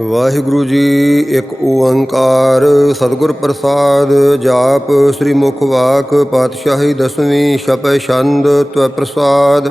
ਵਾਹਿਗੁਰੂ ਜੀ, ਇੱਕ ਓੰਕਾਰ ਸਤਿਗੁਰ ਪ੍ਰਸਾਦ, ਜਾਪ ਸ੍ਰੀ ਮੁਖ ਵਾਕ ਪਾਤਸ਼ਾਹੀ ਦਸਵੀਂ ਛਪੈ ਛੰਦ ਤਵੈ ਪ੍ਰਸਾਦ।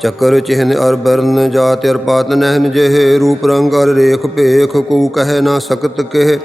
ਚੱਕਰ ਚਿਹਨ ਅਰ ਬਰਨ ਜਾਤ ਅਰ ਪਾਤ ਨਹਿਨ ਜਿਹੇ, ਰੂਪ ਰੰਗ ਅਰ ਰੇਖ ਭੇਖ, ਕੂ ਕਹਿ ਨਾ ਸਕਤ ਕਹਿ।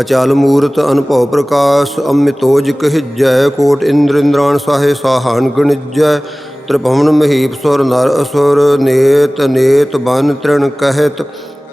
ਅਚਲ ਮੂਰਤ ਅਨਭਉ ਪ੍ਰਕਾਸ਼ ਅਮਿਤੋਜ ਕਹਿ ਜੈ ਕੋਟ ਇੰਦਰ ਇੰਦਰਾਣ ਸਾਹੇ ਸਾਹਣ ਗਣਿਜੈ। ਤ੍ਰਿਭਵਨ ਮਹੀਪ ਸੁਰ ਨਰ ਅਸੁਰ, ਨੇਤ ਨੇਤ ਬਨ ਤ੍ਰਿਣ ਕਹਿਤ।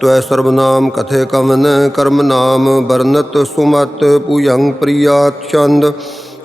ਤਵੈ ਸਰਬ ਕਥੇ ਕਵਨ ਕਰਮ ਨਾਮ ਬਰਨਤ ਸੁਮਤ ਪੂਯੰ ਪ੍ਰਿਆਤ ਚੰਦ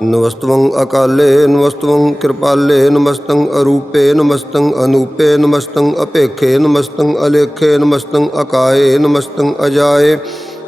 ਨਮਸਤਵੰ ਅਕਾਲੇ ਨਮਸਤਵੰ ਕਿਰਪਾਲੇ ਨਮਸਤੰ ਅਰੂਪੇ ਨਮਸਤੰ ਅਨੂਪੇ ਨਮਸਤੰ ਅਪੇਖੇ ਨਮਸਤੰ ਅਲੇਖੇ ਨਮਸਤੰ ਅਕਾਏ ਨਮਸਤੰ ਅਜਾਏ।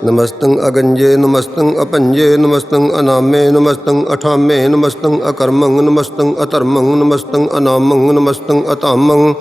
ਨਮਸਤੰ ਅਗੰਜੇ ਨਮਸਤੰ ਅਪੰਜੇ ਨਮਸਤੰ ਅਨਾਮੇ ਨਮਸਤੰ ਅਠਾਮੇ ਨਮਸਤੰ ਅਕਰਮੰ ਨਮਸਤੰ ਅਧਰਮੰ ਨਮਸਤੰ ਅਨਾਮੰ ਨਮਸਤੰ ਅਤਾਮੰ।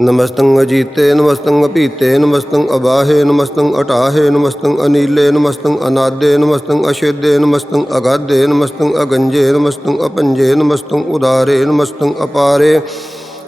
ਨਮਸਤੰ ਅਜੀਤੇ ਨਮਸਤੰ ਅਪੀਤੇ ਨਮਸਤੰ ਅਬਾਹੇ ਨਮਸਤੰ ਅਟਾਹੇ ਨਮਸਤੰ ਅਨੀਲੇ ਨਮਸਤੰ ਅਨਾਦੇ ਨਮਸਤੰ ਅਸ਼ੇਦੇ ਨਮਸਤੰ ਅਗਾਦੇ ਨਮਸਤੰ ਅਗੰਜੇ ਨਮਸਤੰ ਅਪੰਜੇ ਨਮਸਤੰ ਉਦਾਰੇ ਨਮਸਤੰ ਅਪਾਰੇ।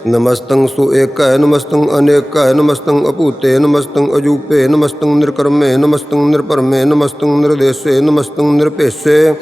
ਨਮਸਤੰ ਸੁ ਏਕੈ ਨਮਸਤੰ ਅਨੇਕੈ ਨਮਸਤੰ ਅਭੂਤੇ ਨਮਸਤੰ ਅਜੂਪੇ ਨਮਸਤੰ ਨਿਰਕਰਮੇ ਨਮਸਤੰ ਨਿਰਪਰਮੇ ਨਮਸਤੰ ਨਿਰਦੇਸੇ ਨਮਸਤੰ ਨਿਰਪੇਸ਼ੇ।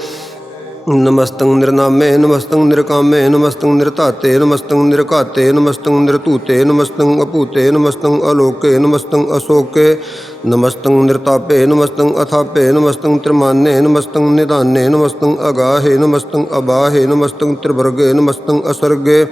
ਨਮਸਤੰ ਨਿਰਨਾਮੇ ਨਮਸਤੰ ਨਿਰਕਾਮੇ ਨਮਸਤੰ ਨਿਰਧਾਤੇ ਨਮਸਤੰ ਨਿਰਘਾਤੇ ਨਮਸਤੰ ਨਿਰਧੂਤੇ ਨਮਸਤੰ ਅਪੂਤੇ ਨਮਸਤੰ ਅਲੋਕੇ ਨਮਸਤੰ ਅਸੋਕੇ ਨਮਸਤੰ ਨਿਰਤਾਪੇ ਨਮਸਤੰ ਅਥਾਪੇ ਨਮਸਤੰ ਤ੍ਰਿਮਾਨੇ ਨਮਸਤੰ ਨਿਧਾਨੇ ਨਮਸਤੰ ਅਗਾਹੇ ਨਮਸਤੰ ਅਬਾਹੇ ਨਮਸਤੰ ਤ੍ਰਿਵਰਗੇ ਨਮਸਤੰ ਅਸਰਗੇ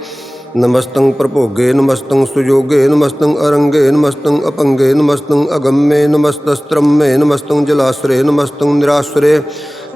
ਨਮਸਤੰ ਪ੍ਰਭੋਗੇ ਨਮਸਤੰ ਸੁਜੋਗੇ ਨਮਸਤੰ ਅਰੰਗੇ ਨਮਸਤੰ ਅਪੰਗੇ ਨਮਸਤੰ ਅਗੰਮੇ, ਨਮਸਤਸਤ੍ਰਮੇ ਨਮਸਤੰ ਜਲਾਸਰੇ ਨਮਸਤੰ ਨਿਰਾਸਰੇ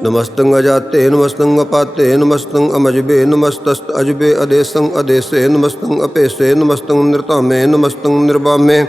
ਨਮਸਤੰ ਅਜਾਤੇ ਨਮਸਤੰ ਅਪਾਤੇ ਨਮਸਤੰ ਅਮਜਬੇ ਨਮਸਤਸਤ ਅਜਬੇ ਅਦੇਸੰ ਅਦੇਸੇ ਨਮਸਤੰ ਅਪੇਸੇ ਨਮਸਤੰ ਨਿਰਤਾਮੇ ਨਮਸਤੰ ਨਿਰਬਾਮੇ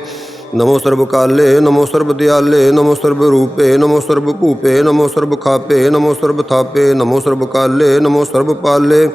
ਨਮੋ ਸਰਬ ਕਾਲੇ ਨਮੋ ਸਰਬ ਦਿਆਲੇ ਨਮੋ ਸਰਬ ਰੂਪੇ ਨਮੋ ਸਰਬ ਭੂਪੇ ਨਮੋ ਸਰਬ ਖਾਪੇ ਨਮੋ ਸਰਬ ਥਾਪੇ ਨਮੋ ਸਰਬ ਕਾਲੇ ਨਮੋ ਸਰਬ ਪਾਲੇ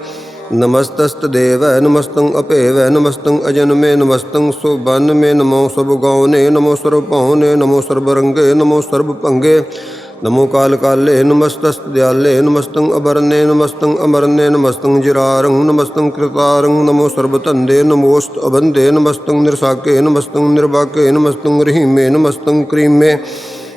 ਨਮਸਤਸਤ ਦੇਵੈ ਨਮਸਤੰ ਅਪੇਵੈ ਨਮਸਤੰ ਅਜਨਮੇ ਨਮਸਤੰ ਸੁਬਨਮੇ ਨਮੋ ਸਭ ਗਾਉਨੇ ਨਮੋ ਸਰਬ ਭਉਨੇ ਨਮੋ ਸਰਬ ਰੰਗੇ ਨਮੋ ਸਰਬ ਭੰਗੇ ਨਮੋ ਕਾਲ ਕਾਲੇ ਨਮਸਤਸਤ ਦਿਆਲੇ ਨਮਸਤੰ ਅਬਰਨੇ ਨਮਸਤੰ ਅਮਰਨੇ ਨਮਸਤੰ ਜਿਰਾਰੰ ਨਮਸਤੰ ਕ੍ਰਿਤਾਰੰ ਨਮੋ ਸਰਬ ਧੰਦੇ ਨਮੋਸਤ ਅਬੰਦੇ ਨਮਸਤੰ ਨਿਰਸਾਕੇ ਨਮਸਤੰ ਨਿਰਵਾਕੇ ਨਮਸਤੰ ਰਹੀਮੇ ਨਮਸਤੰ ਕਰੀਮੇ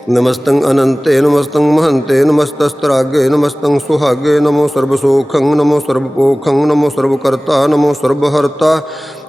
ਨਮਸਤੰ ਅਨੰਤੇ ਨਮਸਤੰ ਮਹੰਤੇ ਨਮਸਤਸਤਰਾਗੇ ਨਮਸਤੰ ਸੁਹਾਗੇ ਨਮੋ ਸਰਬ ਸੋਖੰ ਨਮੋ ਸਰਬ ਪੋਖੰ ਨਮੋ ਸਰਬ ਕਰਤਾ ਨਮੋ ਸਰਬ ਹਰਤਾ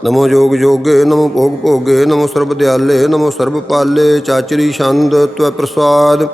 ਨਮੋ ਜੋਗ ਜੋਗੇ ਨਮੋ ਭੋਗ ਭੋਗੇ ਨਮੋ ਸਰਬ ਦਿਆਲੇ ਨਮੋ ਸਰਬ ਪਾਲੇ ਚਾਚਰੀ ਛੰਦ ਤਵੈ ਪ੍ਰਸਾਦ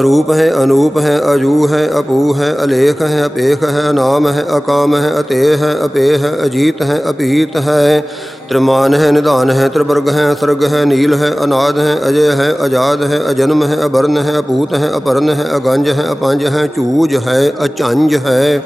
ਰੂਪ ਹੈ ਅਨੂਪ ਹੈ ਅਜੂ ਹੈ ਅਪੂ ਹੈ ਅਲੇਖ ਹੈ ਅਪੇਖ ਹੈ ਨਾਮ ਹੈ ਅਕਾਮ ਹੈ ਅਤੇ ਹੈ ਅਪੇ ਹੈ ਅਜੀਤ ਹੈ ਅਪੀਤ ਹੈ ਤ੍ਰਿਮਾਨ ਹੈ ਨਿਧਾਨ ਹੈ ਤ੍ਰਿਵਰਗ ਹੈ ਸਰਗ ਹੈ ਨੀਲ ਹੈ ਅਨਾਦ ਹੈ ਅਜੇ ਹੈ ਅਜਾਦ ਹੈ ਅਜਨਮ ਹੈ ਅਬਰਨ ਹੈ ਅਪੂਤ ਹੈ, ਅਪਰਨ ਹੈ, ਅਗੰਜ ਹੈ, ਅਪੰਜ ਹੈ, ਝੂਜ ਹੈ, ਅਚੰਜ ਹੈ,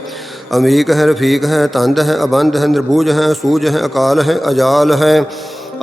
ਅਮੀਕ ਹੈ, ਰਫੀਕ ਹੈ, ਤੰਦ ਹੈ, ਅਬੰਧ ਹੈ ਨਿਰਬੂਜ ਹੈ, ਸੂਜ ਹੈ, ਅਕਾਲ ਹੈ, ਅਜਾਲ ਹੈ,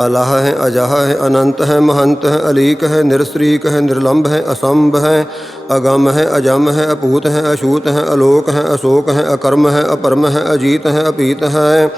ਅਲਾਹ ਹੈ, ਅਜਾਹ ਹੈ, ਅਨੰਤ ਹੈ, ਮਹੰਤ ਹੈ, ਅਲੀਕ ਹੈ ਨਿਰਸਰੀਕ ਹੈ, ਨਿਰਲੰਭ ਹੈ, ਅਸੰਭ ਹੈ, ਅਗੰਮ ਹੈ, ਅਜਮ ਹੈ ਅਪੂਤ ਹੈ ਅਛੂਤ ਹੈ, ਅਲੋਕ ਹੈ, ਅਸ਼ੋਕ ਹੈ, ਅਕਰਮ ਹੈ, ਅਪਰਮ ਹੈ, ਅਜੀਤ ਹੈ, ਅਪੀਤ ਹੈ,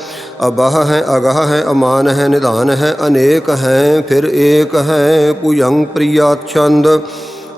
ਅਬਾਹ ਹੈ, ਅਗਾਹ ਹੈ, ਅਮਾਨ ਹੈ, ਨਿਧਾਨ ਹੈ, ਅਨੇਕ ਹੈ, ਫਿਰ ਏਕ ਹੈ ਪੁਯੰ ਪ੍ਰਿਆਤ ਛੰਦ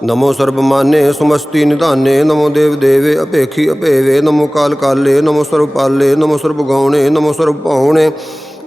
ਨਮੋ ਸਰਬ ਮਾਨੇ ਸਮਸਤੀ ਨਿਧਾਨੇ, ਨਮੋ ਦੇਵ ਦੇਵੇ ਅਪੇਖੀ ਅਪੇਵੇ, ਨਮੋ ਕਾਲ ਕਾਲੇ, ਨਮੋ ਸਰਬ ਪਾਲੇ, ਨਮੋ ਸਰਬ ਗਾਉਣੇ, ਨਮੋ ਸਰਬ ਭਾਉਣੇ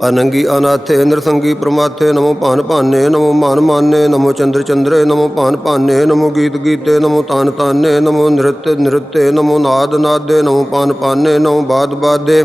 ਅਨੰਗੀ ਅਨਾਥੇ, ਨਿਰਸੰਗੀ ਪ੍ਰਮਾਥੇ, ਨਮੋ ਭਾਨ ਭਾਨੇ, ਨਮੋ ਮਾਨ ਮਾਨੇ, ਨਮੋ ਚੰਦਰ ਚੰਦਰੇ, ਨਮੋ ਭਾਨ ਭਾਨੇ, ਨਮੋ ਗੀਤ ਗੀਤੇ, ਨਮੋ ਤਾਨ ਤਾਨੇ, ਨਮੋ ਨ੍ਰਿਤ ਨ੍ਰਿਤੇ, ਨਮੋ ਨਾਦ ਨਾਦੇ, ਨਮੋ ਪਾਨ ਪਾਨੇ, ਨਮੋ ਬਾਦ ਬਾਦੇ।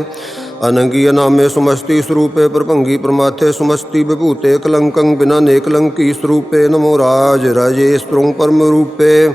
ਅਨੰਗੀ ਨਾਮੇ ਸਮਸਤੀ ਸਰੂਪੇ ਪ੍ਰਭੰਗੀ ਪ੍ਰਮਾਥੇ ਸਮਸਤੀ ਵਿਭੂਤੇ ਕਲੰਕੰ ਬਿਨਾ ਨੇਕਲੰਕੀ ਸਰੂਪੇ ਨਮੋ ਰਾਜ ਰਾਜੇਸ਼ਵਰੰ ਪਰਮ ਰੂਪੇ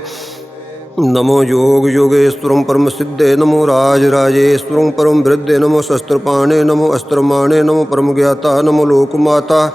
ਨਮੋ ਯੋਗ ਯੋਗੇਸ਼ਵਰੰ ਪਰਮ ਸਿੱਧੇ ਨਮੋ ਰਾਜ ਰਾਜੇਸ਼ਵਰੰ ਪਰਮ ਬ੍ਰਿਧੇ ਨਮੋ ਸ਼ਸਤਰਪਾਣੇ ਨਮੋ ਅਸਤਰਮਾਣੇ ਨਮੋ ਪਰਮ ਗਿਆਤਾ ਨਮੋ ਲੋਕ ਮਾਤਾ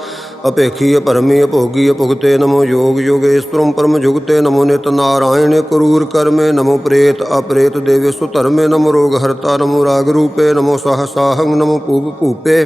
ਅਪੇਖੀ ਅਪਰਮੀ ਅਭੋਗੀ ਅਭੁਗਤੇ ਨਮੋ ਯੋਗ ਯੋਗੇਸ਼ਵਰੰ ਪਰਮ ਜੁਗਤੇ ਨਮੋ ਨਿਤ ਨਾਰਾਇਣ ਕਰੂਰ ਕਰਮੇ ਨਮੋ ਪ੍ਰੇਤ ਅਪ੍ਰੇਤ ਦੇਵੇ ਸੁਧਰਮੇ ਨਮੋ ਰੋਗ ਹਰਤਾ ਨਮੋ ਰਾਗ ਰੂਪੇ ਨਮੋ ਸਾਹ ਸਾਹੰ ਨਮੋ ਪੂਪ ਭੂਪੇ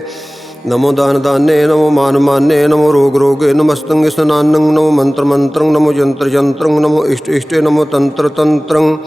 ਨਮੋ ਦਾਨ ਦਾਨੇ, ਨਮੋ ਮਾਨ ਮਾਨੇ, ਨਮੋ ਰੋਗ ਰੋਗੇ ਨਮਸਤੰ ਸਨਾਨੰ ਨਮੋ ਮੰਤਰ ਮੰਤਰੰ, ਨਮੋ ਜੰਤਰ ਜੰਤਰੰ ਨਮੋ ਇਸ਼ਟ ਇਸ਼ਟੇ, ਨਮੋ ਤੰਤਰ ਤੰਤਰੰ।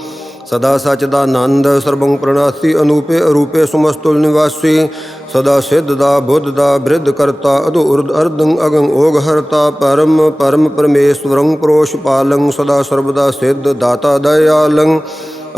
ਸਦਾ ਸਚ ਦਾ ਆਨੰਦ, ਸਰਬੰ ਪ੍ਰਣਾਸੀ, ਅਨੂਪੇ ਅਰੂਪੇ ਸਮਸਤੁਲ ਨਿਵਾਸੀ। ਸਦਾ ਸਿੱਧ ਦਾ, ਬੁੱਧ ਦਾ, ਬ੍ਰਿਧ ਕਰਤਾ ਅਧੂਰਦ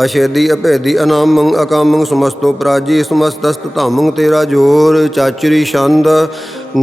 ਅਰਧੰ ਅਗੰ ਓਗ ਹਰਤਾ ਪਰਮ ਪਰਮ ਅਸ਼ੇਦੀ ਅਭੇਦੀ ਅਨਾਮੰ ਅਕਾਮੰ ਸਮਸਤੋ ਪ੍ਰਾਜੀ ਸਮਸਤਸਤ ਧਾਮੰ ਤੇਰਾ ਜੋਰ, ਚਾਚਰੀ ਛੰਦ,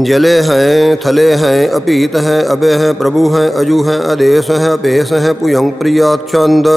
ਜਲੇ ਹੈ, ਥਲੇ ਹੈ, ਅਭੀਤ ਹੈ ਅਬੇ ਹੈ, ਪ੍ਰਭੂ ਹੈ, ਅਜੂ ਹੈ ਆਦੇਸ ਹੈ, ਅਪੇਸ਼ ਹੈ, ਭੁਯੰ ਪ੍ਰਿਯਾਤ ਛੰਦ।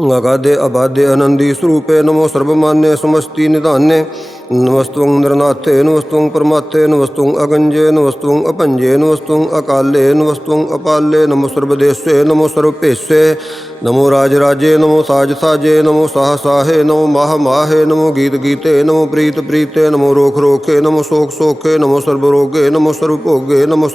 ਅਗਾਦੇ ਅਬਾਦੇ ਆਨੰਦੀ ਸਰੂਪੇ ਨਮੋ ਸਰਬਮਾਨੇ ਸਮਸਤੀ ਨਿਧਾਨੇ। ਨਮਸਤੁੰ ਨਿਰਨਾਥੇ, ਨਮਸਤੁੰ ਪਰਮਾਥੇ, ਨਮਸਤੁੰ ਅਗੰਜੇ, ਨਮਸਤੁੰ ਅਪੰਜੇ, ਨਮਸਤੁੰ ਅਕਾਲੇ, ਨਮਸਤੁੰ ਅਪਾਲੇ। ਨਮੋ ਸਰਬਦੇਸੇ, ਨਮੋ ਸਰਬਪੇਸੇ ਨਮੋ ਰਾਜ ਰਾਜੇ ਨਮੋ ਸਾਜ ਸਾਜੇ ਨਮੋ ਸਾਹ ਸਾਹੇ ਨਮੋ ਮਾਹ ਮਾਹੇ ਨਮੋ ਗੀਤ ਗੀਤੇ ਨਮੋ ਪ੍ਰੀਤ ਪ੍ਰੀਤੇ, ਨਮੋ ਰੋਖ ਰੋਖੇ, ਨਮੋ ਸੋਖ ਸੋਖੇ, ਨਮੋ ਸਰਬ ਰੋਗੇ, ਨਮੋ ਸਰਬ ਭੋਗੇ, ਨਮੋ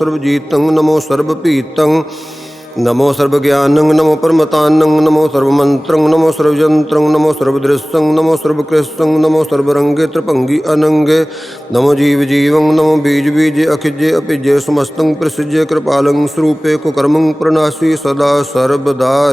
ਸਰਬ ਜੀਤੰ ਨਮੋ ਸਰਬ ਭੀਤੰ ਨਮੋ ਸਰਬ ਗਿਆਨੰ ਨਮੋ ਪਰਮਤਾਨੰ ਨਮੋ ਸਰਬ ਮੰਤਰੰ ਨਮੋ ਸਰਬ ਜੰਤਰੰ ਨਮੋ ਸਰਬ ਦ੍ਰਿਸ਼ੰ ਨਮੋ ਸਰਬ ਕ੍ਰਿਸ਼ੰ ਨਮੋ ਸਰਬ ਰੰਗੇ ਤ੍ਰਿਭੰਗੀ ਅਨੰਗੇ ਨਮੋ ਜੀਵ ਜੀਵੰ ਨਮੋ ਬੀਜ ਬੀਜੇ ਅਖਿਜੇ ਅਪਿਜੇ ਸਮਸਤੰ ਪ੍ਰਸਿਜੇ ਕਿਰਪਾਲੰ ਸਰੂਪੇ ਕੁਕਰਮੰ ਪ੍ਰਨਾਸੀ ਸਦਾ ਸਰਬਦਾ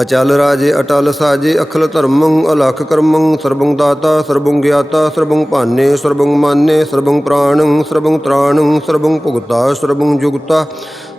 ਅਚਲ ਰਾਜੇ ਅਟਲ ਸਾਜੇ, ਅਖਲ ਧਰਮੰ, ਅਲਖ ਕਰਮੰ, ਸਰਬੰ ਦਾਤਾ, ਸਰਬੰ ਗਿਆਤਾ, ਸਰਬੰ ਭਾਨੇ, ਸਰਬੰ ਮਾਨੇ, ਸਰਬੰ ਪ੍ਰਾਣੰ, ਸਰਬੰ ਤ੍ਰਾਣੰ, ਸਰਬੰ ਭੁਗਤਾ, ਸਰਬੰ ਜੁਗਤਾ,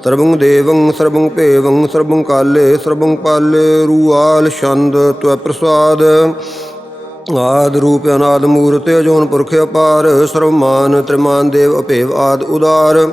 ਸਰਬੰ ਦੇਵੰ, ਸਰਬੰ ਭੇਵੰ, ਸਰਬੰ ਕਾਲੇ, ਸਰਬੰ ਪਾਲੇ, ਰੂਆਲ ਛੰਦ ਤਵੈ ਪ੍ਰਸਾਦ। ਆਦ ਰੂਪ ਅਨਾਦ ਮੂਰਤ, ਅਜੋਨ ਪੁਰਖ ਅਪਾਰ ਸਰਵ ਤ੍ਰਿਮਾਨ ਦੇਵ ਅਭੇਵ ਆਦ ਉਦਾਰ।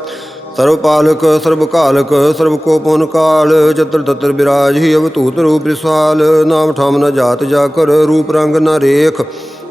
ਸਰਵ ਪਾਲਕ ਸਰਬ ਕਾਲਕ ਸਰਬ ਕੋ ਪੁਨ ਕਾਲ ਚਤਰ ਤਤਰ ਬਿਰਾਜ ਹੀ ਅਵਤੂਤ ਰੂਪ ਰਿਸਾਲ, ਨਾਮ ਠਾਮ ਨ ਜਾਤ ਜਾ ਕਰ, ਰੂਪ ਰੰਗ ਨ ਰੇਖ।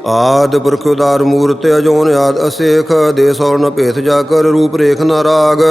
ਆਦ ਪੁਰਖ ਉਦਾਰ ਮੂਰਤ ਅਜੋਨ ਆਦ ਅਸੇਖ ਦੇਸ ਔਰ ਨ ਭੇਥ ਜਾ ਕਰ, ਰੂਪ ਰੇਖ ਨ ਰਾਗ।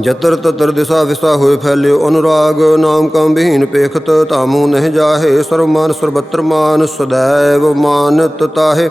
ਜਤਰ ਤਤਰ ਦਿਸਾ ਵਿਸਾ ਹੋਏ ਫੈਲਿਓ ਅਨੁਰਾਗ, ਨਾਮ ਕੰ ਬਿਹੀਨ ਪੇਖਤ ਤਾਮੂ ਨਹਿ ਜਾਹੇ ਸਰਵ ਮਾਨ ਸਰਬਤਰ ਮਾਨ ਸदैव ਮਾਨਤ ਤਾਹੇ।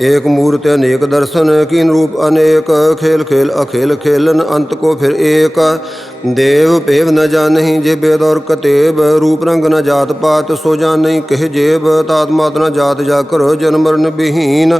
ਏਕ ਮੂਰਤ ਅਨੇਕ ਦਰਸ਼ਨ, ਕੀਨ ਰੂਪ ਅਨੇਕ, ਖੇਲ ਖੇਲ ਅਖੇਲ ਖੇਲਨ, ਅੰਤ ਕੋ ਫਿਰ ਏਕ। ਦੇਵ ਭੇਵ ਨ ਜਾਣਹੀਂ ਜੇ ਬੇਦ ਔਰ ਕਤੇਬ, ਰੂਪ ਰੰਗ ਨ ਜਾਤ ਪਾਤ ਸੋ ਜਾਣਹੀਂ ਕਹਿ ਜੇਬ। ਤਾਤ ਮਾਤ ਨ ਜਾਤ ਜਾ ਕਰੋ ਜਨਮ ਮਰਨ ਬਿਹੀਨ,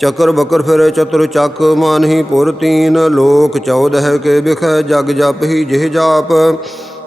ਚੱਕਰ ਬਕਰ ਫਿਰੇ ਚਤੁਰ ਚੱਕ ਮਾਨਹੀ ਪੁਰ ਤੀਨ। ਲੋਕ ਚੌਦਹ ਕੇ ਬਿਖੈ ਜਗ ਜਪ ਹੀ ਜਿਹ ਜਾਪ।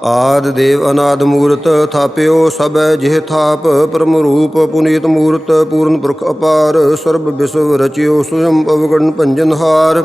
ਆਦ ਦੇਵ ਅਨਾਦ ਮੂਰਤ ਥਾਪਿਓ ਸਭੈ ਜਿਹ ਥਾਪ, ਪਰਮ ਰੂਪ ਪੁਨੀਤ ਮੂਰਤ, ਪੂਰਨ ਪੁਰਖ ਅਪਾਰ, ਸਰਬ ਵਿਸਵ ਰਚਿਓ ਸੁਯੰ ਪਵਗਣ ਭੰਜਨਹਾਰ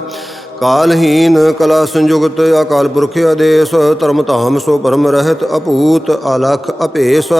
ਕਾਲਹੀਨ ਕਲਾ ਸੰਯੁਗਤ ਅਕਾਲ ਪੁਰਖ ਆਦੇਸ, ਧਰਮ ਧਾਮ ਸੋ ਪਰਮ ਰਹਿਤ ਅਭੂਤ ਅਲਖ ਅਪੇਸ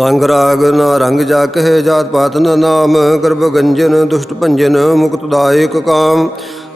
ਅੰਗ ਰਾਗ ਨਾ ਰੰਗ ਜਾ ਕਹੇ ਜਾਤ ਪਾਤ ਨ ਨਾਮ, ਗਰਭ ਗੰਜਨ ਦੁਸ਼ਟ ਭੰਜਨ ਮੁਕਤ ਦਾਇਕ ਕਾਮ।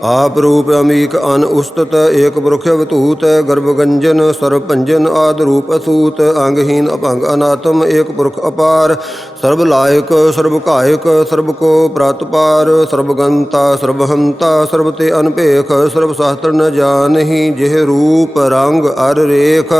ਆਪ ਰੂਪ ਅਮੀਕ ਅਨ ਉਸਤਤ, ਏਕ ਬੁਰਖ ਵਤੂਤ ਗਰਭ ਗੰਜਨ, ਸਰਬ ਭੰਜਨ ਆਦ ਰੂਪ ਅਸੂਤ, ਅੰਗਹੀਨ ਅਭੰਗ ਅਨਾਤਮ, ਏਕ ਪੁਰਖ ਅਪਾਰ, ਸਰਬ ਲਾਇਕ, ਸਰਬ ਕਾਇਕ, ਸਰਬ ਕੋ ਪ੍ਰਤਪਾਰ, ਸਰਬ ਗੰਤਾ, ਸਰਬ ਹੰਤਾ, ਸਰਬ ਤੇ ਅਨਭੇਖ, ਸਰਬ ਸ਼ਾਸਤਰ ਨ ਜਾਣਹੀ ਜਿਹ ਰੂਪ ਰੰਗ ਅਰ ਰੇਖ।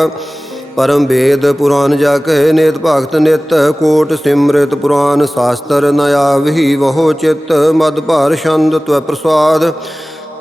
ਪਰਮ ਵੇਦ ਪੁਰਾਨ ਜਾ ਕਹਿ ਨੇਤ ਭਗਤ ਨਿਤ, ਕੋਟ ਸਿਮਰਿਤ ਪੁਰਾਨ ਸ਼ਾਸਤਰ ਨ ਆਵਹੀ ਵਹੋ ਚਿਤ, ਮਦ ਭਾਰ ਛੰਦ ਤਵੈ ਪ੍ਰਸਾਦ।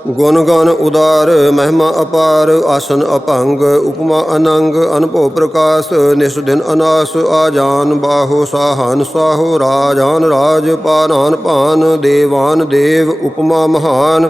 ਗੁਣ ਗਨ ਉਦਾਰ, ਮਹਿਮਾ ਅਪਾਰ, ਆਸਨ ਅਭੰਗ ਉਪਮਾ ਅਨੰਗ ਅਨਭਉ ਪ੍ਰਕਾਸ਼ ਨਿਸ ਦਿਨ ਅਨਾਸ ਆਜਾਨ ਬਾਹੋ ਸਾਹਨ, ਸਾਹੋ ਰਾਜਾਨ, ਰਾਜ ਪਾਨਾਨ ਭਾਨ, ਦੇਵਾਨ ਦੇਵ, ਉਪਮਾ ਮਹਾਨ।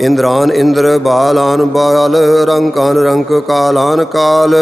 ਇੰਦਰਾਨ ਇੰਦਰ, ਬਾਲਾਨ ਬਾਲ ਰੰਕਾਨ ਰੰਕ ਕਾਲਾਨ ਕਾਲ।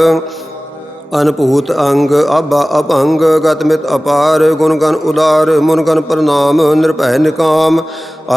ਅਨਭੂਤ ਅੰਗ ਆਬਾ ਅਭੰਗ, ਗਤ ਅਪਾਰ, ਗੁਣ ਗਨ ਉਦਾਰ, ਮੁਨ ਗਨ ਪ੍ਰਨਾਮ ਨਿਰਭੈ ਨਿਕਾਮ,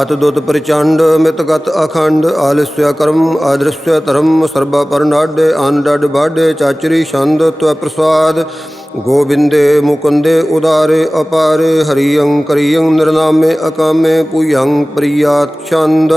ਅਤ ਦੁਤ ਪ੍ਰਚੰਡ, ਮਿਤ ਗਤ ਅਖੰਡ ਆਲਸਯ ਕਰਮ, ਆਦ੍ਰਸ਼ਯ ਧਰਮ, ਸਰਬਾ ਪਰਨਾਡੇ, ਅਨਡਡ ਬਾਡੇ, ਚਾਚਰੀ ਛੰਦ, ਤਵ ਪ੍ਰਸਾਦ, ਗੋਬਿੰਦੇ, ਮੁਕੰਦੇ, ਉਦਾਰੇ, ਅਪਾਰੇ ਹਰੀਯੰ ਕਰੀਯੰ ਨਿਰਨਾਮੇ, ਅਕਾਮੇ ਪੁਯੰ ਪ੍ਰਿਯਾਤ ਛੰਦ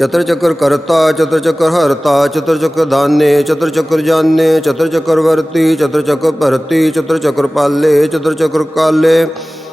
ਚਤਰ ਚੱਕਰ ਕਰਤਾ ਚਤਰ ਚੱਕਰ ਹਰਤਾ ਚਤਰ ਚੱਕਰ ਦਾਨੇ ਚਤਰ ਚੱਕਰ ਜਾਣੇ ਚਤਰ ਚੱਕਰ ਵਰਤੀ ਚਤਰ ਚੱਕਰ ਭਰਤੀ ਚਤਰ ਚੱਕਰ ਪਾਲੇ ਚਤਰ ਚੱਕਰ ਕਾਲੇ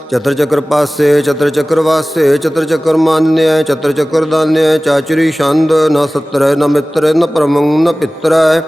ਚਤਰ ਚੱਕਰ ਪਾਸੇ ਚਤਰ ਚੱਕਰ ਵਾਸੇ ਚਤਰ ਚੱਕਰ ਮਾਨਿਆ ਚਤਰ ਚੱਕਰ ਦਾਨਿਆ ਚਾਚਰੀ ਛੰਦ ਨ ਸਤਰੈ ਨ ਮਿੱਤਰੈ ਨ ਪਰਮੰ ਨ ਪਿਤਰੈ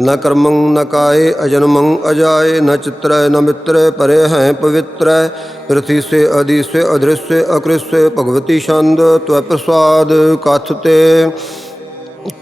ਨ ਕਰਮੰ ਨ ਕਾਏ, ਅਜਨਮੰ ਅਜਾਏ, ਨ ਚਿਤ੍ਰੈ, ਨ ਮਿਤ੍ਰੈ, ਪਰੇ ਹੈ ਪਵਿੱਤਰੈ। ਪ੍ਰਤੀ ਸੇ ਅਦਿ ਸੇ ਅਦ੍ਰਿਸ਼ ਸੇ ਅਕ੍ਰਿਸ਼ ਸੇ, ਭਗਵਤੀ ਛੰਦ, ਤਵ ਪ੍ਰਸਾਦ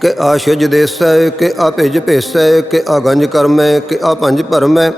ਕਿ ਆਸ਼ਜ ਦੇਸੈ, ਕਿ ਆ ਭਿਜ ਭੇਸੈ, ਕਿ ਆ ਗੰਜ ਕਰਮੈ, ਕਿ ਆ ਪੰਜ ਭਰਮੈ,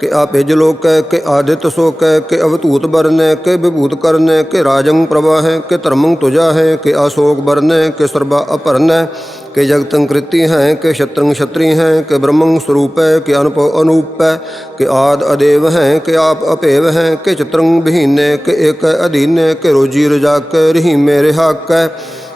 ਕਿ ਆ ਭਿਜ ਲੋਕੈ, ਕਿ ਆਦਿਤ ਸੋਕੈ, ਕਿ ਅਵਤੂਤ ਬਰਨੈ ਕਿ ਵਿਭੂਤ ਕਰਨੈ, ਕਿ ਰਾਜੰ ਪ੍ਰਭਾ ਹੈ ਕਿ ਧਰਮੰ ਤੁਜਾ ਹੈ ਕਿ ਆਸ਼ੋਕ ਬਰਨੈ ਕਿ ਸਰਬਾ ਅਪਰਨੈ, ਕਿ ਜਗਤੰ ਕ੍ਰਿਤੀ ਹੈ, ਕਿ ਛਤਰੰ ਛਤਰੀ ਹੈ, ਕਿ ਬ੍ਰਹਮੰ ਹੈ ਕਿ ਅਨੁਪ ਹੈ ਕਿ ਆਦ ਅਦੇਵ ਹੈ, ਕਿ ਆਪ ਅਭੇਵ ਹੈ, ਕਿ ਚਿਤਰੰ ਬਹੀਨੇ, ਕਿ ਏਕ ਅਧੀਨੇ, ਕਿ ਰੋਜੀ ਰਜਾਕੈ, ਰਹੀਮੇ ਰਿਹਾਕੈ।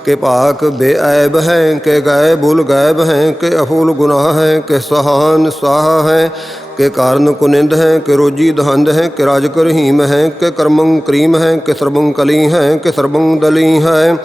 ਕਿ ਭਾਕ ਬੇਅਬ ਹੈ ਕਿ ਗਾਇਬ, ਬੁਲ ਗਾਇਬ ਹੈ ਕਿ ਅਫੂਲ ਗੁਨਾਹ ਹੈ, ਕਿ ਸਹਾਨ ਸਾਹ ਹੈ, ਕਿ ਕਾਰਨ ਕੁਨਿੰਦ ਹੈ, ਕਿ ਰੋਜੀ ਦਹੰਦ ਹੈ, ਕਿ ਰਾਜ ਕਰਹੀਮ ਹੈ, ਕਿ ਕਰਮੰ ਕਰੀਮ ਹੈ, ਕਿ ਸਰਬੰ ਕਲੀ ਹੈ, ਕਿ ਸਰਬੰ ਦਲੀ ਹੈ,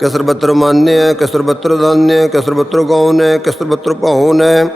ਕਿ ਸਰਬਤਰ ਮਾਨਯ ਹੈ ਕਿ ਸਰਬਤਰ ਭਉਨ ਹੈ ਕਿ ਸਰਬਤਰ ਦੇਸ ਹੈ ਕਿ ਸਰਬਤਰ ਭਾਉਨ ਹੈ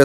ਕਿ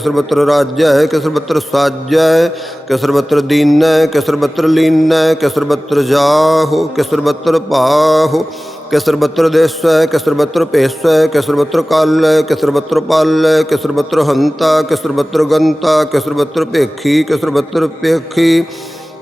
ਸਰਬਤਰ ਰਾਜ ਹੈ ਕਿ ਸਰਬਤਰ ਸਾਜ ਹੈ ਕਿ ਸਰਬਤਰ ਦੀਨ ਹੈ ਕਿ ਸਰਬਤਰ ਲੀਨ ਹੈ ਕਿ ਸਰਬਤਰ ਜਾਹੋ ਕਿ ਸਰਬਤਰ ਪਾਹੋ ਕਿ ਸਰਬਤਰ ਦੇਸ ਹੈ ਕਿ ਸਰਬਤਰ ਭੇਸ ਹੈ ਕਿ ਸਰਬਤਰ ਕਾਲ ਹੈ ਕਿ ਸਰਬਤਰ ਪਾਲ ਹੈ ਕਿ ਸਰਬਤਰ ਹੰਤਾ ਕਿ ਸਰਬਤਰ ਗੰਤਾ ਕਿ ਸਰਬਤਰ ਭੇਖੀ ਕਿ ਸਰਬਤਰ ਭੇਖੀ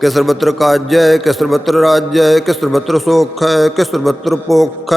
ਕਿ ਸਰਬਤਰ ਕਾਜ ਹੈ ਕਿ ਸਰਬਤਰ ਰਾਜ ਹੈ ਕਿ ਸਰਬਤਰ ਸੁਖ ਹੈ ਕਿ ਸਰਬਤਰ ਭੁੱਖ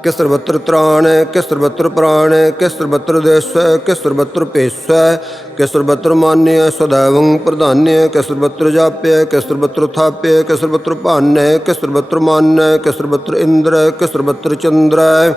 ਹੈ ਕਿ ਸਰਬਤਰ ਤ੍ਰਾਣ ਹੈ ਕਿ ਸਰਬਤਰ ਪ੍ਰਾਣ ਹੈ ਕਿ ਸਰਬਤਰ ਦੇਸ ਹੈ ਕਿ ਸਰਬਤਰ ਭੇਸ ਹੈ ਕਿ ਸਰਬਤਰ ਮਾਨਿਆ ਸदैवੰ ਪ੍ਰਧਾਨਿਆ ਕਿ ਸਰਬਤਰ ਜਾਪਿਆ ਕਿ ਸਰਬਤਰ ਥਾਪਿਆ ਕਿ ਸਰਬਤਰ ਭਾਨੈ ਕਿ ਸਰਬਤਰ ਮਾਨੈ ਕਿ ਸਰਬਤਰ ਇੰਦਰ ਹੈ ਕਿ ਸਰਬਤਰ ਚੰਦਰ ਹੈ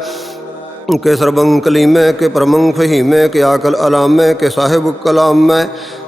ਕਿ ਸਰਬੰ ਕਲੀਮੈ ਕਿ ਪਰਮੰ ਫਹੀਮੈ ਕਿ ਆਕਲ ਅਲਾਮੈ ਕਿ ਸਾਹਿਬ ਕਲਾਮੈ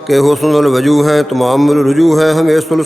ਕਿ ਹੁਸਨੁਲ ਵਜੂ ਹੈ ਤਮਾਮ ਰੁਜੂ ਹੈ ਹਮੇਸ਼ੁਲ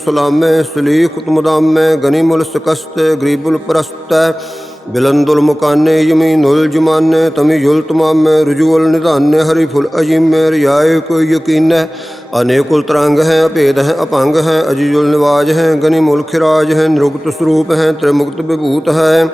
بلند المکان یمین الجمان تمیز التمام میں رجوع الندان حریف العظیم میں ریائے کو یقین ہے انیک الترنگ ہیں اپید ہیں اپنگ ہیں عجیز النواج ہیں گنی ملخراج ہیں نرگت سروپ ہیں ترمکت ببوت ہیں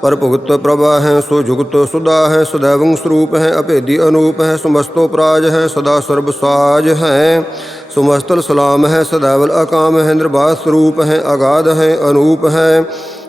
پر بھگت پربا ہیں سو جگت سدا ہیں سدیونگ سروپ ہیں اپیدی انوپ ہیں سمستوپراج ہیں سدا سرب ساج ہیں سمستل سلام ہیں سدیول اکام ہیں نرباد سروپ ہیں اگاد ہیں انوپ ہیں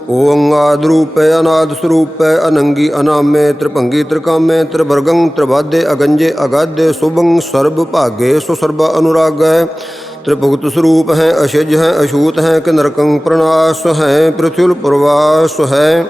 ਨਿਰਭਾਸ ਸਰੂਪ ਹੈ ਅਗਾਧ ਅਨਾਦ ਸਰੂਪ ਅਨੰਗੀ ਅਨਾਮੇ ਤ੍ਰਿਭੰਗੀ ਤ੍ਰਿਕਾਮੇ ਤ੍ਰਿਵਰਗੰ ਤ੍ਰਿਵਾਦੇ ਅਗੰਜੇ ਅਗਾਧੇ ਸੁਭੰ ਸਰਬ ਭਾਗੇ ਸੋ ਸਰਬ ਅਨੁਰਾਗ ਹੈ ਤ੍ਰਿਭੁਗਤ ਸਰੂਪ ਹੈ ਅਸ਼ਜ ਹੈ ਅਛੂਤ ਹੈ ਕਿ ਨਰਕੰ ਪ੍ਰਣਾਸ ਹੈ ਪ੍ਰਿਥਿਵ ਪ੍ਰਵਾਸ ਹੈ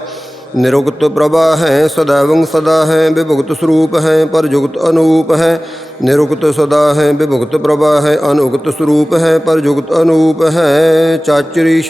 ਨਿਰੁਕਤ ਪ੍ਰਭਾ ਹੈ ਸदैवੰ ਸਦਾ ਹੈ ਵਿਭੁਗਤ ਸਰੂਪ ਹੈ ਪਰ ਜੁਗਤ ਅਨੂਪ ਹੈ ਨਿਰੁਕਤ ਸਦਾ ਹੈ ਵਿਭੁਗਤ ਪ੍ਰਭਾ ਹੈ ਅਨੁਗਤ ਸਰੂਪ ਹੈ ਪਰ ਜੁਗਤ ਅਨੂਪ ਹੈ ਚਾਚਰੀ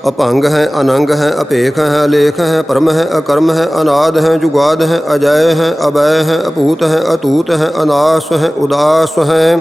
ਛੰਦ ਅਭੰਗ ਹੈ, ਅਨੰਗ ਹੈ, ਅਪੇਖ ਹੈ ਅਲੇਖ ਹੈ, ਪਰਮ ਹੈ, ਅਕਰਮ ਹੈ, ਅਨਾਦ ਹੈ, ਜੁਗਾਦ ਹੈ, ਅਜੈ ਹੈ ਅਬੈ ਹੈ, ਅਭੂਤ ਹੈ, ਅਤੂਤ ਹੈ, ਅਨਾਸ ਹੈ, ਉਦਾਸ ਹੈ,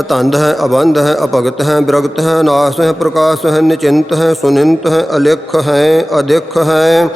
ਅਤੰਦ ਹੈ, ਅਬੰਧ ਹੈ ਅਭਗਤ ਹੈ ਵਿਰਗਤ ਹੈ ਨਾਸ ਹੈ, ਪ੍ਰਕਾਸ਼ ਹੈ, ਨਿਚਿੰਤ ਹੈ, ਸੁਨਿੰਤ ਹੈ, ਅਲੇਖ ਹੈ ਅਦਿਖ ਹੈ,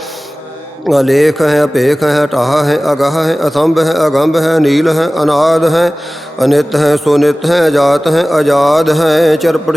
ਅਲੇਖ ਹੈ, ਅਪੇਖ ਹੈ, ਟਾਹ ਹੈ, ਅਗਾਹ ਹੈ, ਅਸੰਭ ਹੈ, ਅਗੰਭ ਹੈ ਨੀਲ ਹੈ, ਅਨਾਦ ਹੈ, ਅਨਿਤ ਹੈ, ਸੋਨਿਤ ਹੈ, ਅਜਾਤ ਹੈ ਆਜ਼ਾਦ ਹੈ ਚਰਪਟ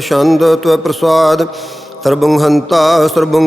ਛੰਦ ਤਵ ਪ੍ਰਸਾਦ ਸਰਬੰ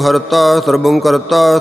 ਹੰਤਾ ਸਰਬੰ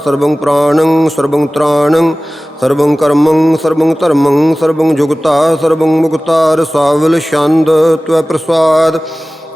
ਸਰਬੰ ਪ੍ਰਾਣੰ, ਸਰਬੰ ਤ੍ਰਾਣੰ, ਸਰਬੰ ਕਰਮੰ, ਸਰਬੰ ਧਰਮੰ, ਸਰਬੰ ਜੁਗਤਾ, ਸਰਬੰ ਮੁਕਤਾ ਰਸਾਵਲ ਛੰਦ, ਤਵ ਪ੍ਰਸਾਦ।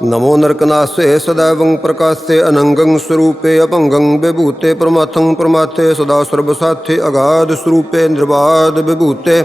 ਨਮੋ ਨਰਕਨਾਸੇ ਸदैवं ਪ੍ਰਕਾਸੇ, ਅਨੰਗੰ ਸਰੂਪੇ, ਅਭੰਗੰ ਵਿਭੂਤੇ, ਪ੍ਰਮਾਥੰ ਪ੍ਰਮਾਥੇ, ਸਦਾ ਸਰਬ ਸਾਥੇ ਅਗਾਧ ਸਰੂਪੇ ਨਿਰਬਾਦ ਵਿਭੂਤੇ।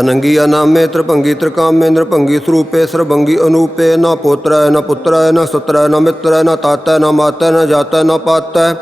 ਅਨੰਗੀ ਅਨਾਮੇ ਤ੍ਰਿਭੰਗੀ ਤ੍ਰਿਕਾਮੇ ਨਿਰਭੰਗੀ ਸਰੂਪੇ ਸਰਬੰਗੀ ਅਨੂਪੇ, ਨਾ ਪੋਤਰੈ, ਨਾ ਪੁੱਤਰੈ, ਨਾ ਸਤਰੈ, ਨਾ ਮਿੱਤਰੈ, ਨਾ ਤਾਤੈ, ਨਾ ਮਾਤੈ, ਨਾ ਜਾਤੈ, ਨਾ ਪਾਤੈ।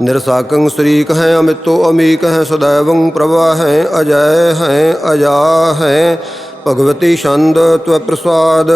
ਨਿਰਸਾਕੰ ਸ਼ਰੀਕ ਹੈ ਅਮਿਤੋ ਅਮੀਕ ਹੈ ਸदैवं ਪ੍ਰਭਾ ਹੈ, ਅਜੈ ਹੈ, ਅਜਾ ਹੈ। ਭਗਵਤੀ ਛੰਦ, ਤਵ ਪ੍ਰਸਾਦ।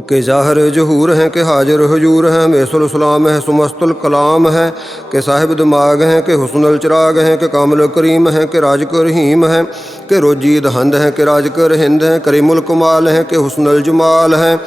ਕਿ ਜ਼ਾਹਰ ਜਹੂਰ ਹੈ ਕਿ ਹਾਜ਼ਰ ਹਜੂਰ ਹੈ, ਮੇਸੁਲ ਸਲਾਮ ਹੈ, ਸੁਮਸਤੁਲ ਕਲਾਮ ਹੈ, ਕਿ ਸਾਹਿਬ ਦਿਮਾਗ ਹੈ, ਕਿ ਹੁਸਨੁਲ ਚਰਾਗ ਹੈ, ਕਿ ਕਾਮਲ ਕਰੀਮ ਹੈ, ਕਿ ਰਾਜ ਰਹੀਮ ਹੈ, ਕਿ ਰੋਜੀ ਦਹੰਦ ਹੈ, ਕਿ ਰਾਜ ਕਰ ਹਿੰਦ ਹੈ, ਕਰੀਮੁਲ ਕਮਾਲ ਹੈ, ਕਿ ਹੁਸਨੁਲ ਜਮਾਲ ਹੈ,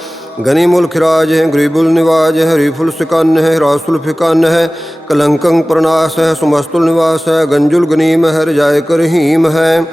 ਗਨੀਮੁਲ ਖਿਰਾਜ ਹੈ, ਗਰੀਬੁਲ ਨਿਵਾਜ ਹੈ, ਰੀਫੁਲ ਸਿਕਨ ਹੈ, ਰਾਸੁਲ ਫਿਕਨ ਹੈ, ਕਲੰਕੰ ਪ੍ਰਨਾਸ ਹੈ, ਸੁਮਸਤੁਲ ਨਿਵਾਸ ਹੈ, ਗੰਜੁਲ ਗਨੀਮ ਹੈ ਰਜਾਇ ਰਹੀਮ ਹੈ।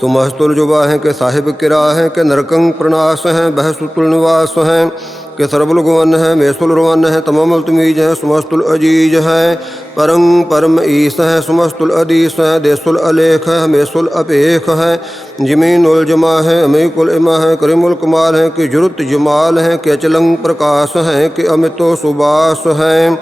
ਸੁਮਸਤੁਲ ਜੁਬਾ ਹੈ ਕਿ ਸਾਹਿਬ ਕਿਰਾ ਹੈ ਕਿ ਨਰਕੰ ਪ੍ਰਨਾਸ ਹੈ ਬਹਿਸੁਤੁਲ ਨਿਵਾਸ ਹੈ ਕਿ ਸਰਬੁਲ ਗੁਵਨ ਹੈ ਮੇਸੁਲ ਰਵਨ ਹੈ ਤਮਮੁਲ ਤਮੀਜ ਹੈ ਸੁਮਸਤੁਲ ਅਜੀਜ ਹੈ ਪਰੰ ਪਰਮ ਈਸ ਹੈ ਸੁਮਸਤੁਲ ਅਦੀਸ ਹੈ ਦੇਸੁਲ ਅਲੇਖ ਹੈ ਮੇਸੁਲ ਅਪੇਖ ਹੈ ਜਮੀਨੁਲ ਜਮਾ ਹੈ ਅਮੀਕੁਲ ਇਮਾ ਹੈ ਕਰੀਮੁਲ ਕਮਾਲ ਹੈ ਕਿ ਜੁਰਤ ਜਮਾਲ ਹੈ ਕਿ ਅਚਲੰ ਪ੍ਰਕਾਸ਼ ਹੈ ਕਿ ਅਮਿਤੋ ਸੁਬਾਸ ਹੈ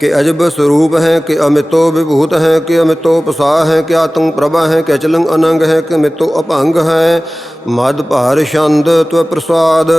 ਕਿ ਅਜਬ ਸਰੂਪ ਹੈ ਕਿ ਅਮਿਤੋ ਵਿਭੂਤ ਹੈ ਕਿ ਅਮਿਤੋ ਪਸਾ ਹੈ ਕਿ ਆਤੰ ਪ੍ਰਭਾ ਹੈ ਕਿ ਅਚਲੰ ਅਨੰਗ ਹੈ ਕਿ ਅਮਿਤੋ ਅਭੰਗ ਹੈ। ਮਦ ਭਾਰ ਛੰਦ ਤਵ ਪ੍ਰਸਾਦ।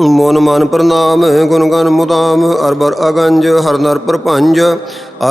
ਮਨ ਮਨ ਪ੍ਰਣਾਮ, ਗੁਣ ਗਨ ਮੁਦਾਮ, ਅਰਬਰ ਅਗੰਜ ਹਰ ਨਰ ਪ੍ਰਪੰਜ।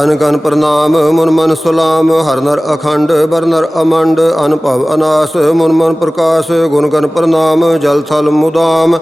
ਅਨ ਪ੍ਰਣਾਮ, ਮਨ ਮਨ ਸੁਲਾਮ ਹਰ ਨਰ ਅਖੰਡ ਬਰ ਨਰ ਅਮੰਡ ਅਨਭਵ ਅਨਾਸ, ਮਨ ਮਨ ਪ੍ਰਕਾਸ਼, ਗੁਣ ਗਨ ਪ੍ਰਣਾਮ, ਜਲ ਥਲ ਮੁਦਾਮ।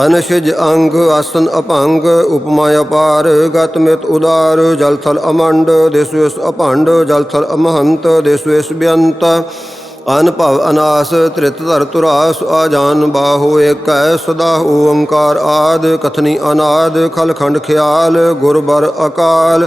ਅਨਸ਼ਜ ਅੰਗ ਆਸਨ ਅਭੰਗ ਉਪਮਾ ਅਪਾਰ ਗਤਮਿਤ ਉਦਾਰ, ਜਲ ਥਲ ਅਮੰਡ ਦੇਸਵੇਸ ਅਭੰਡ ਜਲਥਲ ਅਮਹੰਤ ਦੇਸਵੇਸ ਬਿਅੰਤ। ਅਨ ਅਨਾਸ ਤ੍ਰਿਤ ਧਰ ਤੁਰਾਸ ਆਜਾਨ ਬਾਹੋ ਏਕੈ ਸਦਾ ਓੰਕਾਰ ਆਦ, ਕਥਨੀ ਅਨਾਦ ਖਲਖੰਡ ਖਿਆਲ ਗੁਰਬਰ ਅਕਾਲ।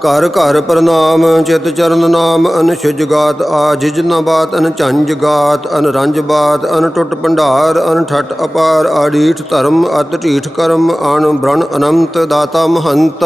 ਘਰ ਘਰ ਪ੍ਰਣਾਮ, ਚਿਤ ਚਰਨ ਨਾਮ, ਅਨ ਗਾਤ ਆਜਿਜ ਨ ਬਾਤ, ਅਨ ਗਾਤ, ਅਨ ਰੰਜ ਬਾਤ, ਅਨ ਭੰਡਾਰ, ਅਨ ਅਪਾਰ ਆਡੀਠ ਧਰਮ, ਅਤ ਢੀਠ ਕਰਮ ਅਣ ਬ੍ਰਣ ਅਨੰਤ, ਦਾਤਾ ਮਹੰਤ।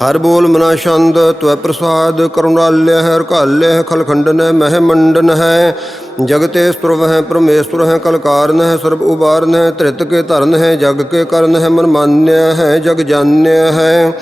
ਹਰ ਬੋਲ ਮਨਾ ਛੰਦ, ਤਵੈ ਪ੍ਰਸਾਦ ਕਰੁਣਾਲਿਆ ਹੈ ਰਕਾਲਿਆ ਖਲਖੰਡਨ ਹੈ ਮਹਿ ਮੰਡਨ ਹੈ। ਜਗਤੇ ਸਤੁਰਵ ਹੈ, ਪਰਮੇਸਰ ਹੈ, ਕਲਕਾਰਨ ਹੈ, ਸਰਬ ਉਬਾਰਨ ਹੈ, ਤ੍ਰਿਤ ਕੇ ਧਰਨ ਹੈ, ਜਗ ਕੇ ਕਰਨ ਹੈ, ਮਨ ਮਾਨਿਆ ਹੈ, ਜਗ ਜਾਣਿਆ ਹੈ।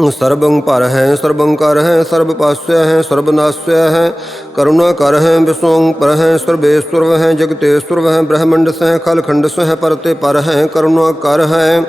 ਸਰਬੰ ਹੈ ਸਰਬੰ ਹੈ, ਸਰਬ ਪਾਸੈ ਹੈ, ਸਰਬ ਹੈ। ਕਰੁਣਾ ਕਰ ਹੈ ਵਿਸੋਂ ਪਰ ਹੈ ਸਰਬੇਸ਼ਵਰ ਹੈ ਜਗਤੇਸ਼ਵਰ ਹੈ, ਬ੍ਰਹਮੰਡ ਸਹਿ ਖਲਖੰਡ ਸਹਿ ਪਰਤੇ ਪਰ ਹੈ, ਕਰੁਣਾ ਕਰ ਹੈ।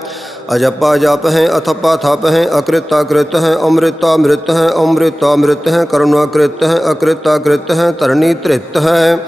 ਅਜਪਾ ਜਪ ਹੈ, ਅਥਪਾ ਥਪ ਹੈ, ਅਕ੍ਰਿਤਾ ਕ੍ਰਿਤ ਹੈ, ਅੰਮ੍ਰਿਤਾ ਅੰਮ੍ਰਿਤ ਹੈ, ਅੰਮ੍ਰਿਤਾ ਅੰਮ੍ਰਿਤ ਹੈ, ਕਰੁਣਾ ਕ੍ਰਿਤ ਹੈ, ਅਕ੍ਰਿਤਾ ਕ੍ਰਿਤ ਹੈ ਧਰਣੀ ਧ੍ਰਿਤ ਹੈ।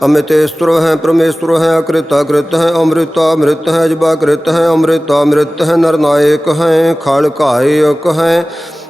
ਅਮਿਤੇਸ਼ਵਰ ਹੈ ਪਰਮੇਸ਼ਵਰ ਹੈ ਅਕ੍ਰਿਤਾ ਕ੍ਰਿਤ ਹੈ ਅੰਮ੍ਰਿਤਾ ਅੰਮ੍ਰਿਤ ਹੈ ਜਬਾ ਕ੍ਰਿਤ ਹੈ ਅੰਮ੍ਰਿਤਾ ਅੰਮ੍ਰਿਤ ਹੈ ਨਰਨਾਇਕ ਹੈ ਖਾਲ ਕਾਇਕ ਹੈ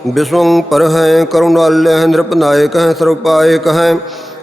ਵਿਸ਼ਵੰ ਪਰ ਹੈ ਕਰੁਣਾਲਯ ਹੈ ਨਿਰਪਨਾਇਕ ਹੈ ਸਰਉਪਾਇਕ ਹੈ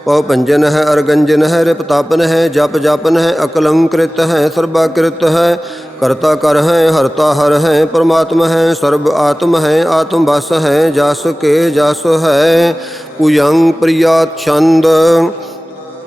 ਪਉ ਪੰਜਨ ਹੈ ਅਰਗੰਜਨ ਹੈ ਰਿਪਤਾਪਨ ਹੈ ਜਪ ਜਪਨ ਹੈ ਅਕਲੰਕ੍ਰਿਤ ਹੈ ਸਰਬਾਕ੍ਰਿਤ ਹੈ ਕਰਤਾ ਕਰ ਹੈ ਹਰਤਾ ਹਰ ਹੈ ਪਰਮਾਤਮਾ ਹੈ ਸਰਬ ਆਤਮ ਹੈ ਆਤਮ ਬਸ ਹੈ ਜਸ ਕੇ ਜਸ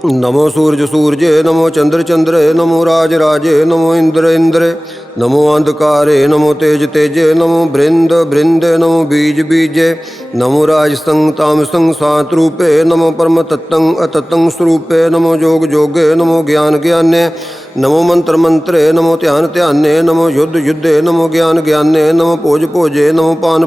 ਨਮੋ ਸੂਰਜ ਸੂਰਜੇ, ਨਮੋ ਚੰਦਰ ਚੰਦਰੇ, ਨਮੋ ਰਾਜ ਰਾਜੇ, ਨਮੋ ਇੰਦਰ ਇੰਦਰੇ, ਨਮੋ ਅੰਧਕਾਰੇ, ਨਮੋ ਤੇਜ ਤੇਜੇ, ਨਮੋ ਬ੍ਰਿੰਦ ਬ੍ਰਿੰਦੇ, ਨਮੋ ਬੀਜ ਬੀਜੇ, ਨਮੋ ਰਾਜ ਸੰਗ ਤਾਮ ਸੰਗ ਸਾਤ ਰੂਪੇ, ਨਮੋ ਪਰਮ ਤਤੰ ਅਤਤੰ ਸਰੂਪੇ, ਨਮੋ ਜੋਗ ਜੋਗੇ, ਨਮੋ ਗਿਆਨ ਗਿਆਨੇ, ਨਮੋ ਮੰਤਰ ਮੰਤਰੇ, ਨਮੋ ਧਿਆਨ ਧਿਆਨੇ, ਨਮੋ ਯੁੱਧ ਯੁੱਧੇ, ਨਮੋ ਗਿਆਨ ਗਿਆਨੇ, ਨਮੋ ਭੋਜ ਭੋਜੇ, ਨਮੋ ਪਾਨ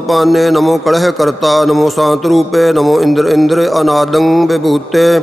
ਪਾਨੇ, ਨਮੋ ਕਲਹ ਕਰਤਾ, ਨਮੋ ਸਾਤ ਰੂਪੇ, ਨਮੋ ਇੰਦਰ ਇੰਦਰ ਅਨਾਦੰ ਵਿਭੂਤੇ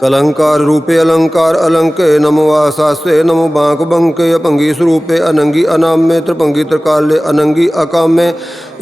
ਕਲੰਕਾਰ ਰੂਪੇ ਅਲੰਕਾਰ, ਅਲੰਕੇ ਨਮੋ ਆਸਾਸੇ, ਨਮੋ ਬਾਂਕ ਬੰਕੇ ਅਪੰਗੀ ਸਰੂਪੇ, ਅਨੰਗੀ ਅਨਾਮੇ ਤ੍ਰਿਪੰਗੀ ਤ੍ਰਿਕਾਲੇ, ਅਨੰਗੀ ਅਕਾਮੇ।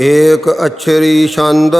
ਏਕ ਅਛਰੀ ਛੰਦ,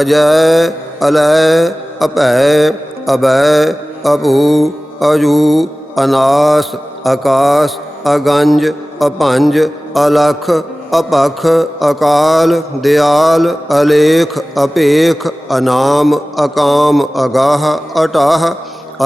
ਅਜੈ, ਅਲੈ, ਅਪੈ, ਅਬੈ, ਅਭੂ, ਅਜੂ, ਅਨਾਸ ਆਕਾਸ ਅਗੰਜ, ਅਪੰਜ, ਅਲਖ ਅਪਖ ਅਕਾਲ ਦਿਆਲ ਅਲੇਖ ਅਪੇਖ ਅਨਾਮ ਅਕਾਮ ਅਗਾਹ ਅਟਾਹ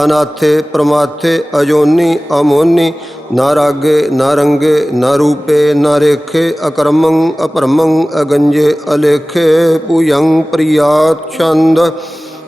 ਅਨਾਥੇ ਪ੍ਰਮਾਥੇ ਅਜੋਨੀ ਅਮੋਨੀ ਨਾ ਰਾਗੇ ਨਾ ਰੰਗੇ ਨਾ ਰੂਪੇ ਨਾ ਰੇਖੇ ਅਕਰਮੰ ਅਪਰਮੰ ਅਗੰਜੇ ਅਲੇਖੇ ਪੂਯੰ ਪ੍ਰਿਆਤ ਛੰਦ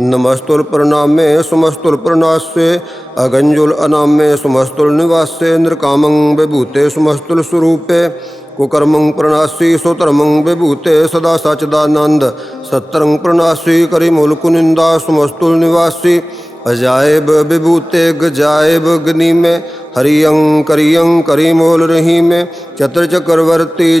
ਨਮਸਤੁਲ ਪ੍ਰਣਾਮੇ ਸਮਸਤੁਲ ਪ੍ਰਣਾਸੇ ਅਗੰਜੁਲ ਅਨਾਮੇ ਸਮਸਤੁਲ ਨਿਵਾਸੇ ਨਿਰਕਾਮੰ ਵਿਭੂਤੇ ਸਮਸਤੁਲ ਸਰੂਪੇ ਕੁਕਰਮੰ ਪ੍ਰਣਾਸੀ ਸੋ ਧਰਮੰ ਵਿਭੂਤੇ ਸਦਾ ਸਚ ਦਾ ਆਨੰਦ ਸਤਰੰ ਪ੍ਰਣਾਸੀ ਕਰੀ ਮੁਲ ਕੁਨਿੰਦਾ ਸਮਸਤੁਲ ਨਿਵਾਸੀ ਅਜਾਇਬ ਵਿਭੂਤੇ ਗਜਾਇਬ ਗਨੀਮੇ ਹਰੀਅੰ ਕਰੀਅੰ ਕਰੀ ਮੋਲ ਰਹੀਮੇ ਚਤਰ ਚਕਰਵਰਤੀ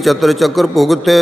ਚਤਰ ਚਕਰ ਭੁਗਤੇ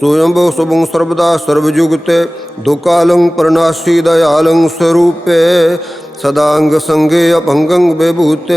ਸੋਯੰਭੋ ਸੁਭੰ ਸਰਬਦਾ ਸਰਬ ਜੁਗਤੇ ਦੁਕਾਲੰ ਪ੍ਰਣਾਸੀ ਦਇਆਲੰ ਸਰੂਪੇ ਸਦਾੰਗ ਸੰਗੇ ਅਭੰਗੰ ਵਿਭੂਤੇ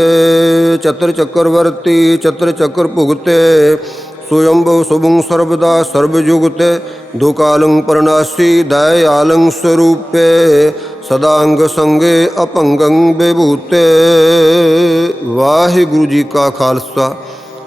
ਚਤਰ ਚਕਰਵਰਤੀ ਚਤਰ ਚਕਰ ਭੁਗਤੇ ਸੋਯੰਭੋ ਸੁਭੰ ਸਰਬਦਾ ਸਰਬ ਜੁਗਤੇ ਦੁਕਾਲੰ ਪ੍ਰਣਾਸੀ ਦਇਆਲੰ ਸਰੂਪੇ ਸਦਾੰਗ ਸੰਗੇ ਅਭੰਗੰ ਵਿਭੂਤੇ ਵਾਹਿਗੁਰੂ ਜੀ ਕਾ ਖਾਲਸਾ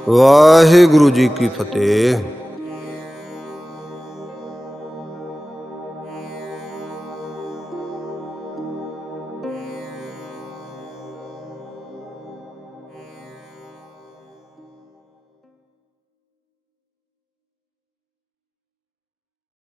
ਵਾਹਿਗੁਰੂ ਜੀ ਕੀ ਫਤਿਹ